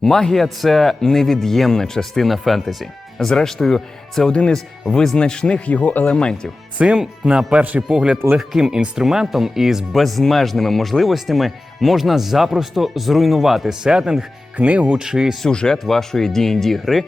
Магія це невід'ємна частина фентезі. Зрештою, це один із визначних його елементів. Цим, на перший погляд, легким інструментом із безмежними можливостями можна запросто зруйнувати сеттинг, книгу чи сюжет вашої D&D гри,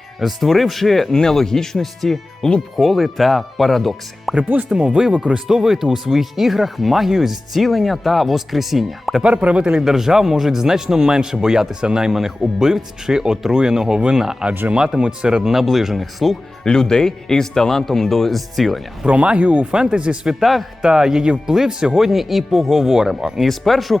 створивши нелогічності, лупхоли та парадокси. Припустимо, ви використовуєте у своїх іграх магію зцілення та воскресіння. Тепер правителі держав можуть значно менше боятися найманих убивць чи отруєного вина, адже матимуть серед наближених слуг людей із талантом до зцілення. Про магію у фентезі світах та її вплив сьогодні і поговоримо. І спершу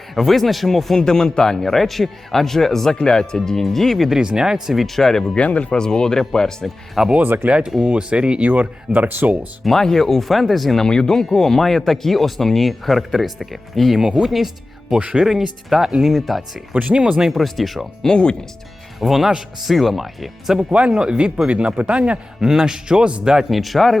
визначимо фундаментальні речі, адже закляття D&D відрізняються від чарів Гендальфа з володаря перснів або заклять у серії ігор Dark Souls. Магія у фентезі, на мою думку, має такі основні характеристики: її могутність, поширеність та лімітації. Почнімо з найпростішого: могутність. Вона ж сила магії. Це буквально відповідь на питання, на що здатні чари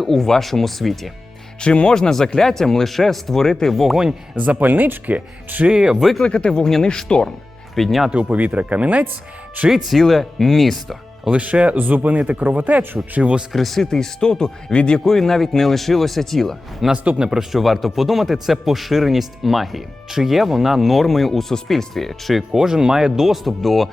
у вашому світі. Чи можна закляттям лише створити вогонь запальнички, чи викликати вогняний шторм, підняти у повітря камінець чи ціле місто? Лише зупинити кровотечу чи воскресити істоту, від якої навіть не лишилося тіла. Наступне про що варто подумати, це поширеність магії. Чи є вона нормою у суспільстві? Чи кожен має доступ до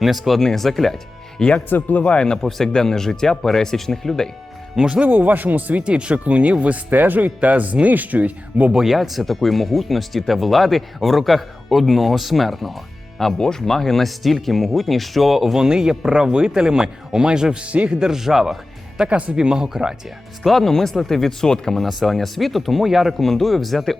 нескладних заклять? Як це впливає на повсякденне життя пересічних людей? Можливо, у вашому світі чеклунів вистежують та знищують, бо бояться такої могутності та влади в руках одного смертного. Або ж маги настільки могутні, що вони є правителями у майже всіх державах. Така собі магократія. Складно мислити відсотками населення світу, тому я рекомендую взяти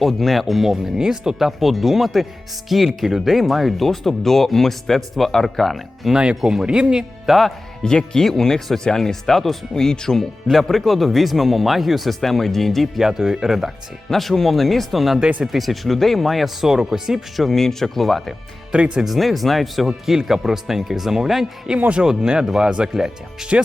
одне умовне місто та подумати, скільки людей мають доступ до мистецтва аркани, на якому рівні та який у них соціальний статус ну і чому. Для прикладу, візьмемо магію системи D&D п'ятої редакції. Наше умовне місто на 10 тисяч людей має 40 осіб, що вміють чаклувати. 30 з них знають всього кілька простеньких замовлянь і може одне-два закляття. Ще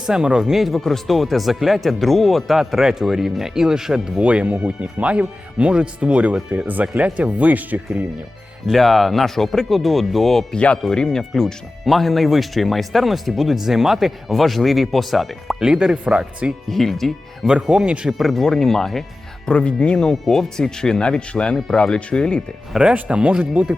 семеро вміють використовувати закляття другого та третього рівня, і лише двоє могутніх магів можуть створювати закляття вищих рівнів. Для нашого прикладу до п'ятого рівня включно. Маги найвищої майстерності будуть займати важливі посади: лідери фракцій, гільдій, верховні чи придворні маги, провідні науковці чи навіть члени правлячої еліти. Решта можуть бути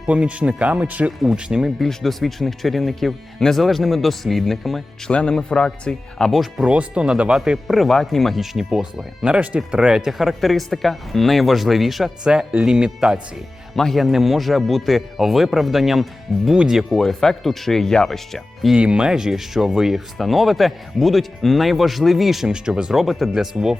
помічниками чи учнями більш досвідчених чарівників, незалежними дослідниками, членами фракцій або ж просто надавати приватні магічні послуги. Нарешті третя характеристика найважливіша це лімітації. Магія не може бути виправданням будь-якого ефекту чи явища. Її межі, що ви їх встановите, будуть найважливішим, що ви зробите для свого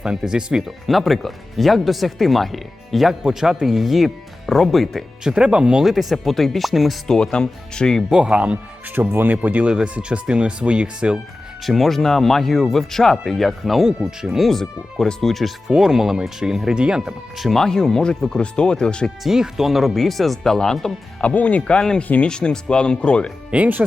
фентезі світу. Наприклад, як досягти магії, як почати її робити? Чи треба молитися потойбічним істотам чи богам, щоб вони поділилися частиною своїх сил? Чи можна магію вивчати як науку чи музику, користуючись формулами чи інгредієнтами? Чи магію можуть використовувати лише ті, хто народився з талантом або унікальним хімічним складом крові? Інша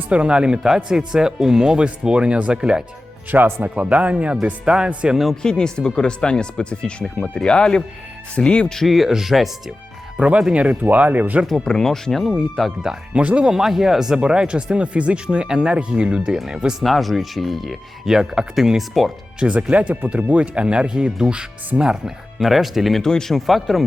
сторона лімітації це умови створення заклять. Час накладання, дистанція, необхідність використання специфічних матеріалів, слів чи жестів проведення ритуалів, жертвоприношення, ну і так далі. Можливо, магія забирає частину фізичної енергії людини, виснажуючи її як активний спорт. Чи закляття потребують енергії душ смертних? Нарешті лімітуючим фактором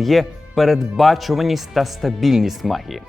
є передбачуваність та стабільність магії.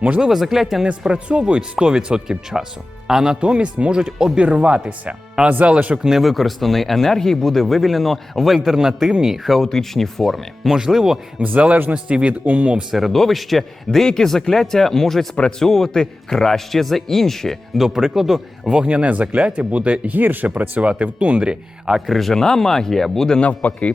Можливо, закляття не спрацьовують 100% часу, а натомість можуть обірватися. А залишок невикористаної енергії буде вивільнено в альтернативній хаотичній формі. Можливо, в залежності від умов середовища, деякі закляття можуть спрацьовувати краще за інші. До прикладу, вогняне закляття буде гірше працювати в тундрі, а крижана магія буде навпаки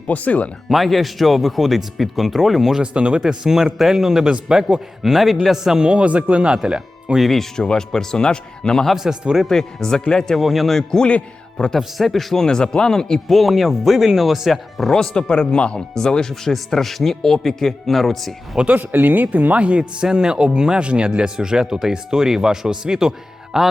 посилена. Магія, що виходить з під контролю, може становити смертельну небезпеку навіть для самого заклинателя. Уявіть, що ваш персонаж намагався створити закляття вогняної кулі, проте все пішло не за планом, і полум'я вивільнилося просто перед магом, залишивши страшні опіки на руці. Отож, ліміти магії це не обмеження для сюжету та історії вашого світу, а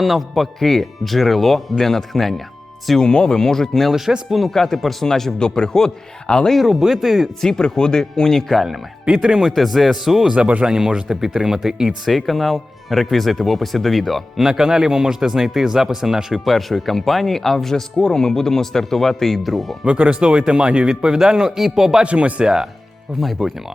навпаки, джерело для натхнення. Ці умови можуть не лише спонукати персонажів до приход, але й робити ці приходи унікальними. Підтримуйте ЗСУ. За бажанням можете підтримати і цей канал. Реквізити в описі до відео. На каналі ви можете знайти записи нашої першої кампанії, а вже скоро ми будемо стартувати і другу. Використовуйте магію відповідально і побачимося в майбутньому.